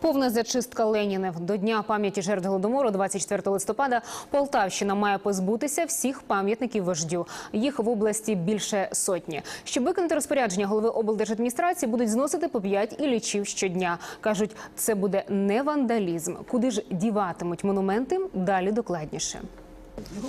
Повна зачистка Ленінів до дня пам'яті жертв голодомору, 24 листопада. Полтавщина має позбутися всіх пам'ятників вождю. Їх в області більше сотні. Щоб виконати розпорядження голови облдержадміністрації, будуть зносити по 5 ілічів щодня. кажуть, це буде не вандалізм. Куди ж діватимуть монументи? Далі докладніше.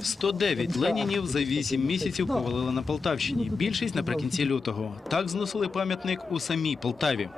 109 ленінів за 8 місяців повалили на Полтавщині. Більшість наприкінці лютого. Так зносили пам'ятник у самій Полтаві.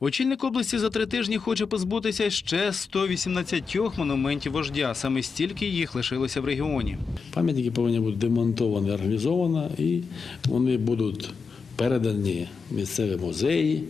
Очільник області за три тижні хоче позбутися ще 118 монументів вождя. Саме стільки їх лишилося в регіоні. Пам'ятники повинні бути демонтовані організовано і вони будуть передані в місцеві музеї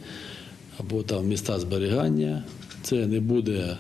або там міста зберігання. Це не буде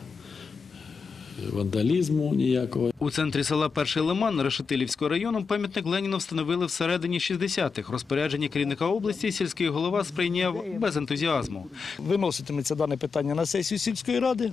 вандалізму ніякого. У центрі села Перший Лиман Решетилівського району пам'ятник Леніну встановили всередині 60-х. Розпорядження керівника області сільський голова сприйняв без ентузіазму. Виноситиметься дане питання на сесію сільської ради.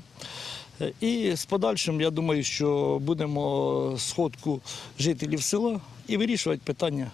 І з подальшим, я думаю, що будемо сходку жителів села і вирішувати питання,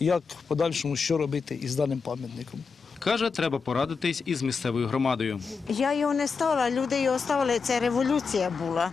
як в подальшому що робити із даним пам'ятником. Каже, треба порадитись із місцевою громадою. Я його не ставила, люди його ставили, це революція була.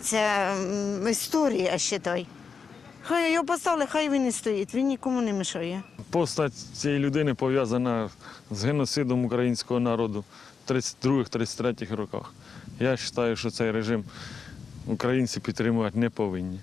Це історія, вважай. Хай його поставили, хай він і стоїть, він нікому не мішає. Постать цієї людини пов'язана з геноцидом українського народу в 32-33 роках. Я вважаю, що цей режим українці підтримувати не повинні.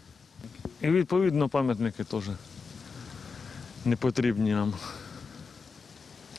І відповідно пам'ятники теж не потрібні нам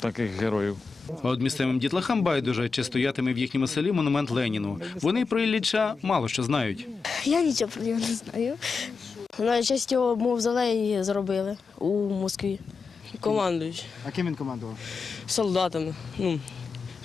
таких героїв. А от місцевим дітлахам байдуже, чи стоятиме в їхньому селі монумент Леніну. Вони про Ілліча мало що знають. Я нічого про нього не знаю. На честь його мавзолей зробили у Москві. Командуючий. А ким він командував? Солдатами, ну,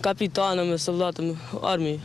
капітанами, солдатами армії.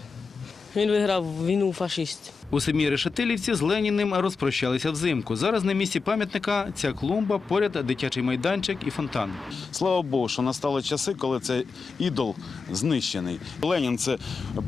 Він виграв війну фашистів. У самій Решетилівці з Леніним розпрощалися взимку. Зараз на місці пам'ятника ця клумба, поряд дитячий майданчик і фонтан. Слава Богу, що настали часи, коли цей ідол знищений. Ленін це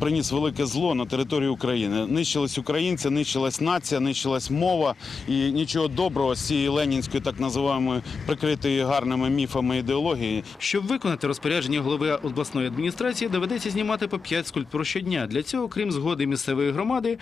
приніс велике зло на територію України. Нищились українці, нищилась нація, нищилась мова і нічого доброго з цієї ленінської, так називаємо прикритої гарними міфами ідеології. Щоб виконати розпорядження голови обласної адміністрації, доведеться знімати по 5 скульптур щодня. Для цього, крім згоди місцевої громади,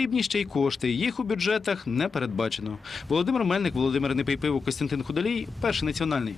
потрібні ще й кошти. Їх у бюджетах не передбачено. Володимир Мельник, Володимир Непейпиво, Костянтин Худолій, перший національний.